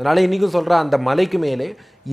அதனால் இன்றைக்கும் சொல்கிற அந்த மலைக்கு மேலே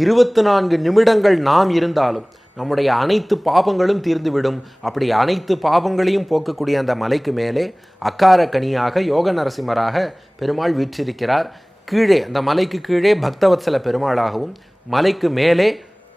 இருபத்தி நான்கு நிமிடங்கள் நாம் இருந்தாலும் நம்முடைய அனைத்து பாபங்களும் தீர்ந்துவிடும். அப்படி அனைத்து பாபங்களையும் போக்கக்கூடிய அந்த மலைக்கு மேலே அக்கார கனியாக யோக நரசிம்மராக பெருமாள் வீற்றிருக்கிறார். கீழே அந்த மலைக்கு கீழே பக்தவத்சல பெருமாளாகவும் மலைக்கு மேலே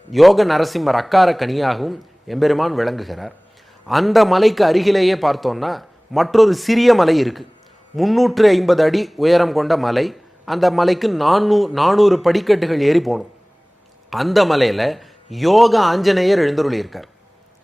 யோக நரசிம்மர் அக்கார கனியாகவும் எம்பெருமான் விளங்குகிறார். அந்த மலைக்கு அருகிலேயே பார்த்தோன்னா மற்றொரு சிறிய மலை இருக்குது முந்நூற்று ஐம்பது அடி உயரம் கொண்ட மலை. அந்த மலைக்கு நானூ நானூறு படிக்கட்டுகள் ஏறி போகணும். அந்த மலையில் யோக ஆஞ்சநேயர் எழுந்தருளியிருக்கார்.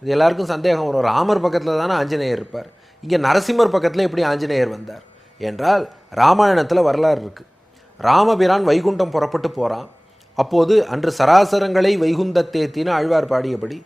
இது எல்லாருக்கும் சந்தேகம் வரும். ராமர் பக்கத்தில் தானே ஆஞ்சநேயர் இருப்பார். இங்கே நரசிம்மர் பக்கத்தில் எப்படி ஆஞ்சநேயர் வந்தார்? என்றால் ராமாயணத்தில் வரலாறு இருக்குது ராமபிரான் வைகுண்டம் புறப்பட்டு போகிறான் அப்போது அன்று சராசரங்களை வைகுந்தத்தேத்தின்னு ஆழ்வார் பாடியபடி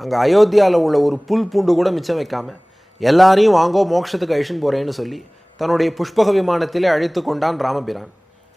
அங்கே அயோத்தியாவில் உள்ள ஒரு புல் பூண்டு கூட மிச்சம் வைக்காமல் எல்லாரையும் வாங்கோ மோட்சத்துக்கு அழிச்சுன்னு போகிறேன்னு சொல்லி தன்னுடைய புஷ்பக விமானத்திலே அழைத்து கொண்டான் ராமபிரான்.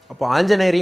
அப்போ ஆஞ்சநேயரையும்